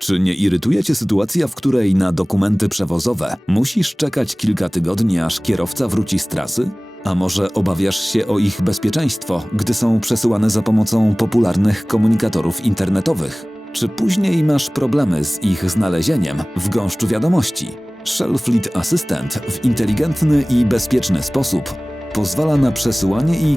Czy nie irytuje Cię sytuacja, w której na dokumenty przewozowe musisz czekać kilka tygodni, aż kierowca wróci z trasy? A może obawiasz się o ich bezpieczeństwo, gdy są przesyłane za pomocą popularnych komunikatorów internetowych? Czy później masz problemy z ich znalezieniem w gąszczu wiadomości? Shell Fleet Assistant w inteligentny i bezpieczny sposób pozwala na przesyłanie i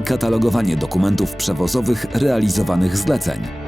katalogowanie dokumentów przewozowych realizowanych zleceń.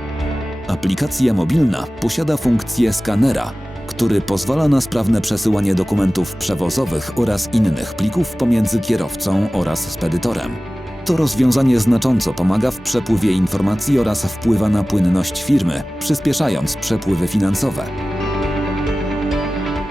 Aplikacja mobilna posiada funkcję skanera, który pozwala na sprawne przesyłanie dokumentów przewozowych oraz innych plików pomiędzy kierowcą oraz spedytorem. To rozwiązanie znacząco pomaga w przepływie informacji oraz wpływa na płynność firmy, przyspieszając przepływy finansowe.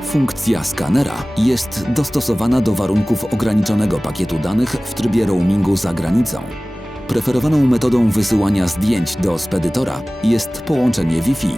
Funkcja skanera jest dostosowana do warunków ograniczonego pakietu danych w trybie roamingu za granicą. Preferowaną metodą wysyłania zdjęć do spedytora jest połączenie Wi-Fi.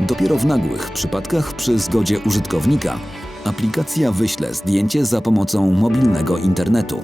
Dopiero w nagłych przypadkach przy zgodzie użytkownika aplikacja wyśle zdjęcie za pomocą mobilnego internetu.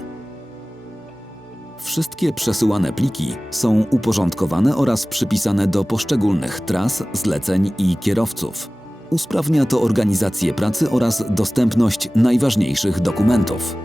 Wszystkie przesyłane pliki są uporządkowane oraz przypisane do poszczególnych tras, zleceń i kierowców. Usprawnia to organizację pracy oraz dostępność najważniejszych dokumentów.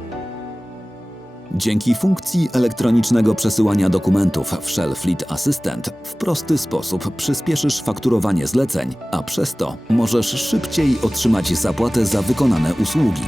Dzięki funkcji elektronicznego przesyłania dokumentów w Shell Fleet Assistant w prosty sposób przyspieszysz fakturowanie zleceń, a przez to możesz szybciej otrzymać zapłatę za wykonane usługi.